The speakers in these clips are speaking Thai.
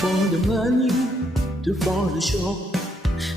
the money to for the show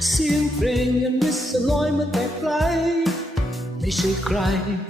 เสียงเพลงยังมิสลอยมาแต่ไกล ไม่ใช่ใคร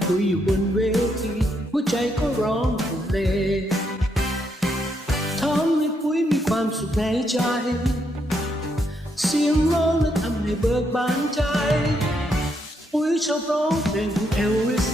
คุยอยู่บนเวทีหัวใจก็ร้องเพลงทำให้ปุ้ยมีความสุขในใจ เสียงร้องและทำให้เบิกบานใจ ปุ้ยชอบร้องเพลงของเอลวิส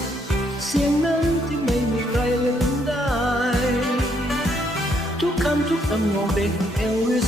ทุกคำทุกคำนองเพลงเอลวิส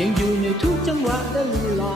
ยังอยู่ในทุกจังหวะและลีลา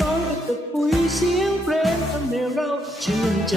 ร้องไปกับปุ้ยเสียงเพลงทำให้เราชื่นใจ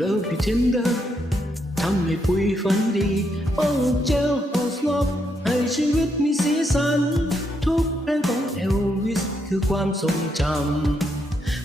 Love you tender ทำให้ปุ้ยฝันดีโอ้เจ้าฮอสลอกให้ชีวิตมีสีสัน ทุกเพลงของเอลวิสคือความทรงจำ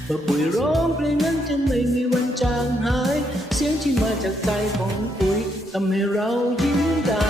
เมื่อปุยร้องเพลงนั้นจะไม่มีวันจางหาย เสียงที่มาจากใจของปุยทำให้เรายิ้มได้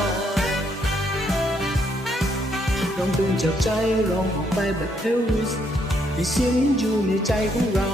ลองดึงจากใจร้องออกไปแบบเอวิสให้เสียงอยู่ในใจของเรา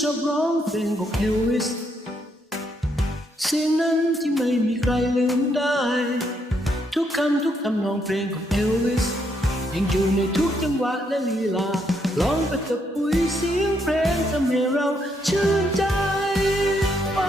ชอบร้องเพลงของเอลวิส เสียงนั้นที่ไม่มีใครลืมได้ ทุกคำทุกคำนองเพลงของเอลวิส ยังอยู่ในทุกจังหวะและลีลา ร้องไปกับปุ้ยเสียงเพลงทำให้เราชื่นใจโอ้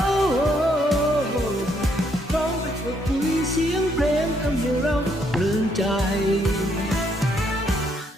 ร้องไปกับปุ้ยเสียงเพลงทำให้เราเพลินใจ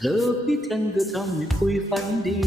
เลิกพิทันก็ทำให้ปุ้ยฝันดี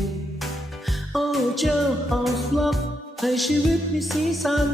โอ้เจ้า House Love ให้ชีวิตมีสีสัน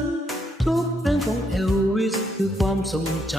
ทุกเพลงของเอลวิสคือความทรงจ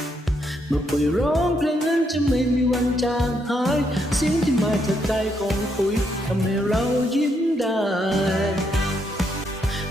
ำเมื่อปุยร้องเพลงนั้นจะไม่มีวันจางหาย เสียงที่มาจากใจของปุยทำให้เรายิ้มได้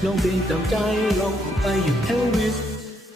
ลองเพลงตามใจลองไปอยู่เอลวิส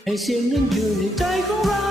ให้เสียงนั้นอยู่ในใจของเรา